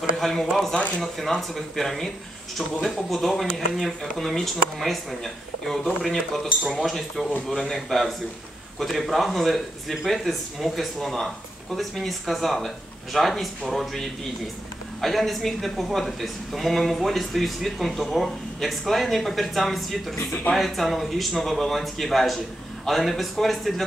Пригальмував затінок фінансових пірамід, що були побудовані генієм економічного мислення і одобрені платоспроможністю одурених бевзів, котрі прагнули зліпити з мухи слона. Колись мені сказали, жадність породжує бідність. А я не зміг не погодитись, тому мимоволі стою свідком того, як склеєний папірцями світ розсипається аналогічно Вавилонській вежі, але не без користі для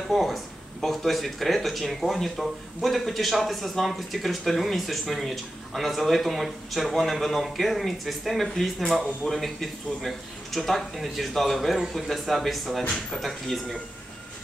когось, бо хтось відкрито чи інкогніто буде потішатися з ламкості кришталю місячну ніч, а на залитому червоним вином килимі цвістими пліснями обурених підсудних, що так і не діждали вироку для себе і вселенських катаклізмів.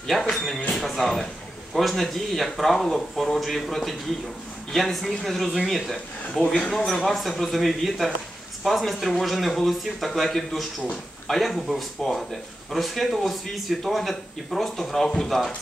Якось мені сказали, кожна дія, як правило, породжує протидію. І я не зміг не зрозуміти, бо у вікно вривався грозовий вітер, спазми стривожених голосів та клекіт дощу. А я губив спогади, розхитував свій світогляд і просто грав у дартс.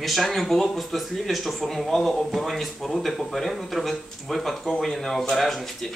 Мішенню було пустослів'я, що формувало оборонні споруди по периметру випадкової необережності.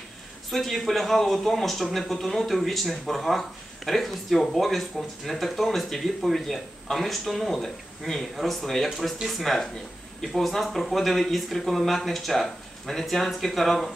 Суть її полягала у тому, щоб не потонути у вічних боргах, рихлості обов'язку, нетактовності відповіді, а ми ж тонули. Ні, росли, як прості смертні. І повз нас проходили іскри кулеметних черг, венеціанські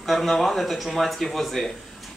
карнавали та чумацькі вози.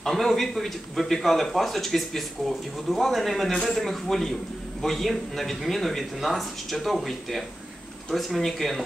А ми у відповідь випікали пасочки з піску і годували ними невидимих волів, бо їм, на відміну від нас, ще довго йти. Хтось мені кинув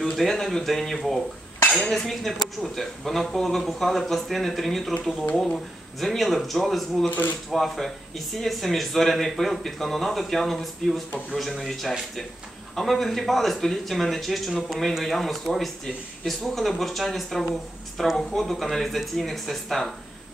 людина людині вовк. А я не зміг не почути, бо навколо вибухали пластини тринітротулуолу, дзвеніли бджоли з вулика Люфтваффе і сіявся між зоряний пил під канонаду п'яного співу споплюженої честі. А ми вигрібали століттями нечищену помийну яму совісті і слухали бурчання стравоходу каналізаційних систем.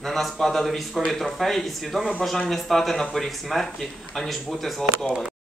На нас падали військові трофеї і свідоме бажання стати на поріг смерті, аніж бути зґвалтованим.